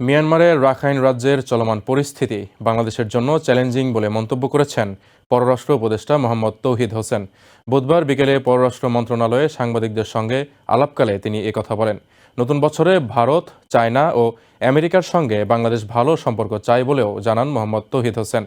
মিয়ানমারের রাখাইন রাজ্যের চলমান পরিস্থিতি বাংলাদেশের জন্য চ্যালেঞ্জিং বলে মন্তব্য করেছেন পররাষ্ট্র উপদেষ্টা মোহাম্মদ তৌহিদ হোসেন। বুধবার বিকেলে পররাষ্ট্র মন্ত্রণালয়ে সাংবাদিকদের সঙ্গে আলাপকালে তিনি একথা বলেন। নতুন বছরে ভারত, চায়না ও আমেরিকার সঙ্গে বাংলাদেশ ভালো সম্পর্ক চায় বলেও জানান মোহাম্মদ তৌহিদ হোসেন।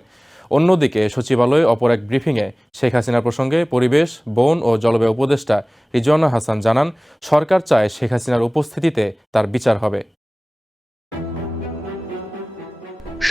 অন্যদিকে সচিবালয়ে অপর এক ব্রিফিংয়ে শেখ হাসিনা প্রসঙ্গে পরিবেশ, বন ও জলবায়ু উপদেষ্টা রিজওয়ানা হাসান জানান, সরকার চায় শেখ হাসিনার উপস্থিতিতে তার বিচার হবে।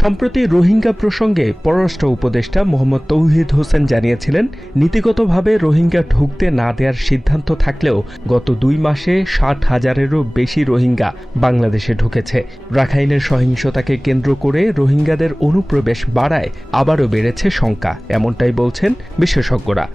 সম্প্রতি রোহিঙ্গা প্রসঙ্গে পররাষ্ট্র উপদেষ্টা মোহাম্মদ তৌহিদ হোসেন জানিয়েছিলেন, নীতিগতভাবে রোহিঙ্গা ঢুকতে না দেওয়ার সিদ্ধান্ত থাকলেও গত দুই মাসে ষাট হাজারেরও বেশি রোহিঙ্গা বাংলাদেশে ঢুকেছে। রাখাইনের সহিংসতাকে কেন্দ্র করে রোহিঙ্গাদের অনুপ্রবেশ বাড়ায় আবারও বেড়েছে শঙ্কা, এমনটাই বলছেন বিশেষজ্ঞরা।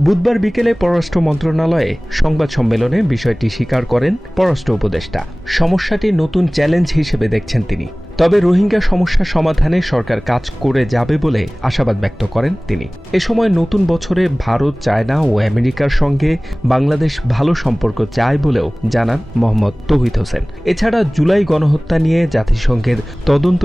বুধবার বিকেলে পররাষ্ট্র মন্ত্রণালয়ে সংবাদ সম্মেলনে বিষয়টি স্বীকার করেন পররাষ্ট্র উপদেষ্টা। সমস্যাটি নতুন চ্যালেঞ্জ হিসেবে দেখছেন তিনি। তবে রোহিঙ্গা সমস্যা সমাধানে সরকার কাজ করে যাবে বলে আশাবাদ ব্যক্ত করেন তিনি। এ সময় নতুন বছরে ভারত, চায়না ও আমেরিকার সঙ্গে বাংলাদেশ ভালো সম্পর্ক চায় বলেও জানান মোহাম্মদ তৌহিদ হোসেন। এছাড়া জুলাই গণহত্যা নিয়ে জাতিসংঘের তদন্ত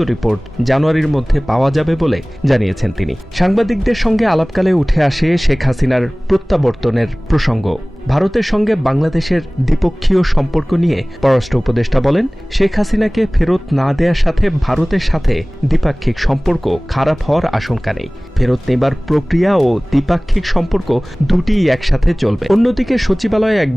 রিপোর্ট জানুয়ারির মধ্যে পাওয়া যাবে বলে জানিয়েছেন তিনি। সাংবাদিকদের সঙ্গে আলাপকালে উঠে আসে শেখ হাসিনার প্রত্যাবর্তনের প্রসঙ্গ। ভারতের সঙ্গে বাংলাদেশের দ্বিপক্ষীয় সম্পর্ক নিয়ে পররাষ্ট্র উপদেষ্টা বলেন, শেখ হাসিনাকে ফেরত না দেওয়ার সাথে ভারতের সাথে দ্বিপাক্ষিক সম্পর্ক খারাপ হওয়ার আশঙ্কা নেই। ফেরত নেবার প্রক্রিয়া ও দ্বিপাক্ষিক সম্পর্ক দুটিই একসাথে চলবে। অন্যদিকে সচিবালয়ে এক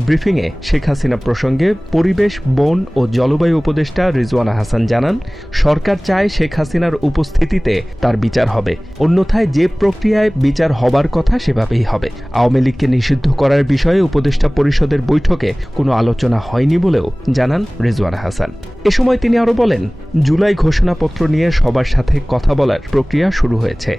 ব্রিফিংয়ে শেখ হাসিনা প্রসঙ্গে পরিবেশ, বন ও জলবায়ু উপদেষ্টা রিজওয়ানা হাসান জানান, সরকার চায় শেখ হাসিনার উপস্থিতিতে তার বিচার হবে। অন্যথায় যে প্রক্রিয়ায় বিচার হবার কথা সেভাবেই হবে। আওয়ামী লীগকে নিষিদ্ধ করার বিষয়ে উপদেষ্টা পরিষদের বৈঠকে কোনো আলোচনা হয়নি বলেও জানান রেজওয়ান হাসান। এ সময় তিনি আরও বলেন, জুলাই ঘোষণাপত্র নিয়ে সবার সাথে কথা বলার প্রক্রিয়া শুরু হয়েছে।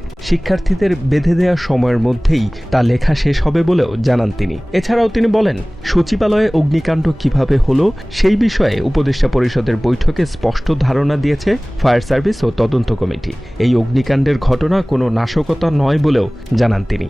শিক্ষার্থীদের বেঁধে দেওয়া সময়ের মধ্যেই তা লেখা শেষ হবে বলেও জানান তিনি। এছাড়াও তিনি বলেন, সচিবালয়ে অগ্নিকাণ্ড কীভাবে হলো সেই বিষয়ে উপদেষ্টা পরিষদের বৈঠকে স্পষ্ট ধারণা দিয়েছে ফায়ার সার্ভিস ও তদন্ত কমিটি। এই অগ্নিকাণ্ডের ঘটনা কোনো নাশকতা নয় বলেও জানান তিনি।